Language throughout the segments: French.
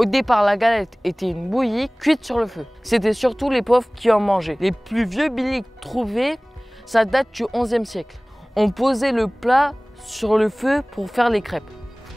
Au départ, la galette était une bouillie cuite sur le feu. C'était surtout les pauvres qui en mangeaient. Les plus vieux biliques trouvés, ça date du 11e siècle. On posait le plat sur le feu pour faire les crêpes.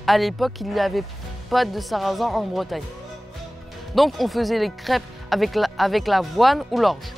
À l'époque, il n'y avait pas de sarrasin en Bretagne. Donc on faisait les crêpes avec la- l'avoine ou l'orge.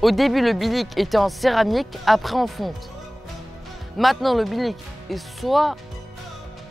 Au début, le bilic était en céramique, après en fonte. Maintenant, le bilic est soit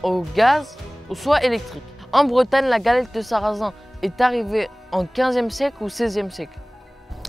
au gaz soit électrique. En Bretagne, la galette de sarrasin est arrivée en 15e siècle ou 16e siècle?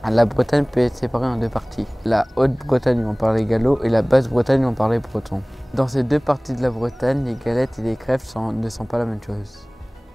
La Bretagne peut être séparée en deux parties. La Haute-Bretagne où on parlait gallo et la Basse-Bretagne où on parlait breton. Dans ces deux parties de la Bretagne, les galettes et les crêpes ne sont pas la même chose.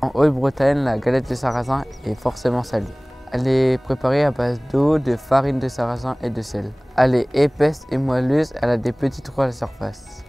En Haute-Bretagne, la galette de sarrasin est forcément salée. Elle est préparée à base d'eau, de farine de sarrasin et de sel. Elle est épaisse et moelleuse, elle a des petits trous à la surface.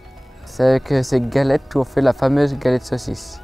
C'est avec ces galettes qu'on fait la fameuse galette saucisse.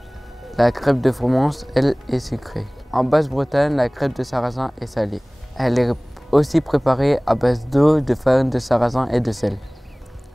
La crêpe de fromage, elle, est sucrée. En Basse-Bretagne, la crêpe de sarrasin est salée. Elle est aussi préparée à base d'eau, de farine de sarrasin et de sel.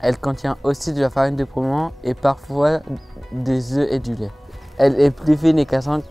Elle contient aussi de la farine de piment et parfois des œufs et du lait. Elle est plus fine et cassante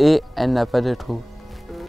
et elle n'a pas de trous.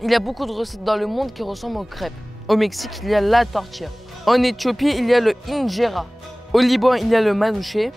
Il y a beaucoup de recettes dans le monde qui ressemblent aux crêpes. Au Mexique, il y a la tortilla. En Éthiopie, il y a le injera. Au Liban, il y a le manouché.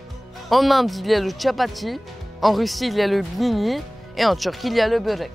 En Inde, il y a le chapati. En Russie, il y a le blini. Et en Turquie, il y a le börek.